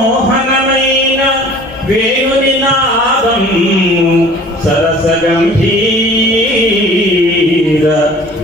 మోహనమైన వేణుని నాదం సరస గంభీర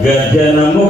గర్జనము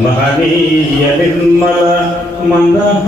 మహనీయ నిర్మల మందహాసద్యుతి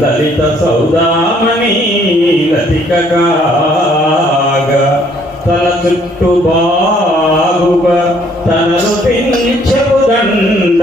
లలిత సౌదామణి లతిక తల చుట్టు బాగుగా తనను పెంచెవు దండ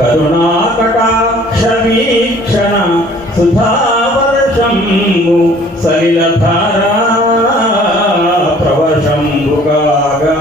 కరుణాకటాక్ష సుధావర్షంబు సలిలధారా ప్రవశంబుగాగా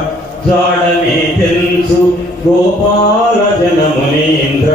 జాడనే తెలుసు గోపాల జనమునీంద్ర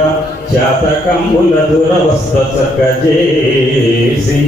శాతకముల దురవస్థ చక్కజేసి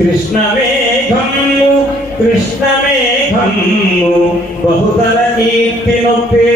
కృష్ణమేఘము కృష్ణమేఘము బహుతర కీర్తి నొప్పే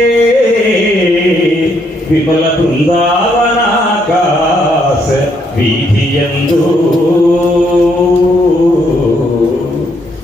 విమల బృందావనాకాశ వీధియందు.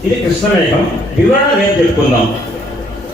ఇది కృష్ణమేఘం వివరణ రేపు చెప్పుకుందాం?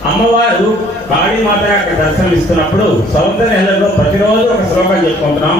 అమ్మవారు కాళీమాత యొక్క దర్శనం ఇస్తున్నప్పుడు నెలలో ప్రతిరోజు ఒక శ్లోకం చెప్పుకుంటున్నాం.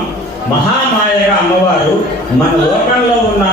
మహామాయగా అమ్మవారు మన లోకంలో ఉన్న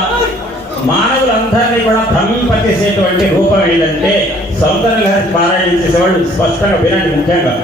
మానవులందరినీ కూడా భ్రమింపచేసేటువంటి రూపం ఏంటంటే సౌందర్య పారాయణ చేసేవాళ్ళు స్పష్టంగా వినండి ముఖ్యంగా.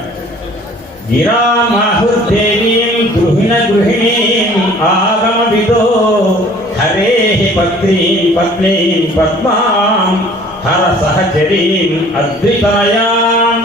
గిరామాహుర్దేవీం గృహిణ గృహిణీం ఆగమ విదో హరే పత్నీం పత్నీం పద్మాం హర సహచరీం అద్వితాయాం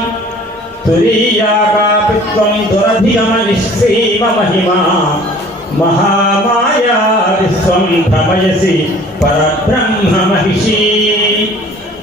తురీయాకాపిత్వం దురధిగమ నిశ్రీమ మహిమా మహామాయా విశ్వం భ్రమయసి పరబ్రహ్మ మహిషి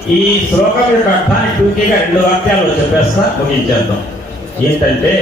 ఈ శ్లోకం యొక్క అర్థాన్ని టూకీగా రెండు వాక్యాలు చెప్పేస్తా ముగించేద్దాం. ఏంటంటే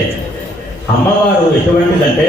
అమ్మవారు ఎటువంటిదంటే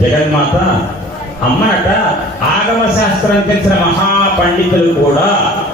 జగన్మాత అమ్మనట ఆగమ శాస్త్రం తెలిసిన మహా పండితులు కూడా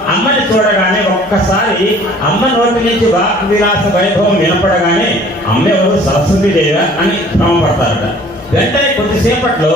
అమ్మని చూడగానే ఒక్కసారి అమ్మ నోటి నుంచి వాక్ విలాస వైభవం వినపడగానే అమ్మ ఎవరు సరస్వతి దేవ అని భ్రమపడతారట వెంటనే కొద్దిసేపట్లో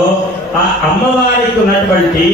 ఆ అమ్మవారికి ఉన్నటువంటి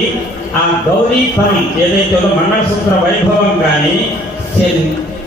ఆ గౌరీతనం ఏదైతే మండల సూత్ర వైభవం కానీ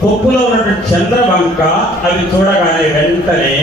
కొప్పులో ఉన్నటువంటి చంద్రవంక అవి చూడగానే వెంటనే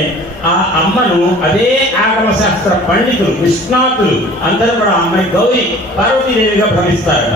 ఆ అమ్మను అదే ఆగమశాస్త్ర పండితులు నిష్ణాతులు అందరూ కూడా అమ్మాయి గౌరీ పార్వతీదేవిగా భ్రమిస్తారట.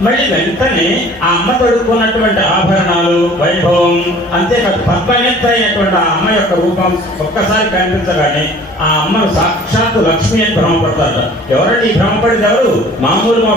మళ్ళీ వెంటనే ఆ అమ్మ తడుక్కున్నటువంటి ఆభరణాలు వైభవం అంతేకాదు పద్మనేత్ర అయినటువంటి ఆ అమ్మ యొక్క రూపం ఒక్కసారి కనిపించగానే ఆ అమ్మను సాక్షాత్తు లక్ష్మి అని భ్రమపడతారు. ఎవరండి ఈ భ్రమపడేది ఎవరు? మామూలు మా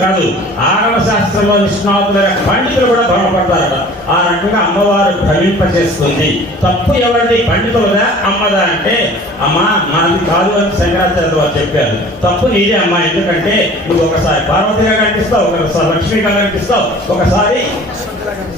కాదు. ఆగమ శాస్త్రంలో నిష్ణాతుల పండితులు కూడా భ్రమపడతారట. ఆ రకంగా అమ్మవారు భ్రమింపచేస్తుంది. తప్పు ఎవరిది పండితులదా? అమ్మదా అంటే అమ్మ మాది కాదు అని శంకరాచార్య వారు చెప్పారు. తప్పు నీదే అమ్మ ఎందుకంటే నువ్వు ఒకసారి పార్వతిగా కనిపిస్తావు ఒకసారి లక్ష్మిగా కనిపిస్తావు ఒకసారి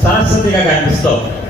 సరస్వతిగా కనిపిస్తావు.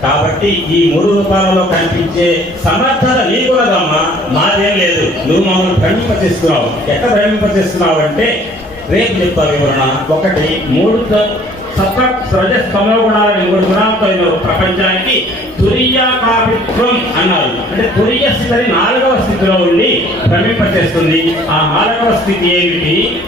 కాబట్టి ఈ మూడు రూపాలలో కనిపించే సమర్థత నీకున్నదమ్మా మాదేం లేదు. నువ్వు మమ్మల్ని భ్రమింపచేస్తున్నావు ఎక్కడ భ్రమింపచేస్తున్నావు అంటే రేపు చెప్తా వివరణ ఒకటి మూడు సప్త సత్వ సృజ గుణాలని మూడు గుణాలతో ఉన్న ప్రపంచానికి తురియకాపిత్వం అన్నారు. అంటే తురియ స్థితిని నాలుగవ స్థితిలో ఉండి భ్రమింపచేస్తుంది ఆ నాలుగవ స్థితి ఏమిటి?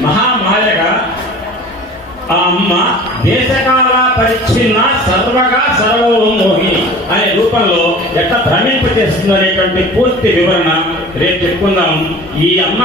మహామాయగా ఆ అమ్మ దేశకాల పరిచ్ఛిన్న సర్వగా సర్వమోహిని. అనే రూపంలో ఎట్లా భ్రమింపచేస్తుంది అనేటువంటి పూర్తి వివరణ రేపు చెప్పుకుందాం. ఈ అమ్మ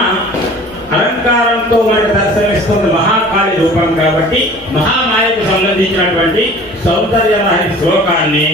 అలంకారంతో మనకు దర్శనమిస్తుంది మహాకాళి రూపం కాబట్టి మహామాయకు సంబంధించినటువంటి సౌందర్యలహరి శ్లోకాన్ని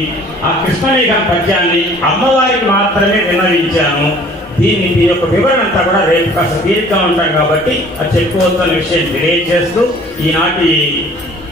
ఆ కృష్ణలేఖం పద్యాన్ని అమ్మవారికి మాత్రమే విన్నవించాను దీని దీని యొక్క వివరణ అంతా కూడా రేపు కాస్త తీరిగ్గా ఉంటాం కాబట్టి అది చెప్పుకోవాల్సిన విషయం తెలియజేస్తూ ఈనాటి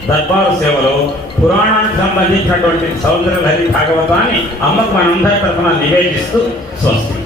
దర్బారు సేవలో పురాణానికి సంబంధించినటువంటి సౌందర్య భాగవతాన్ని అమ్మకు మనందరి తరఫున నివేదిస్తూ స్వస్తి.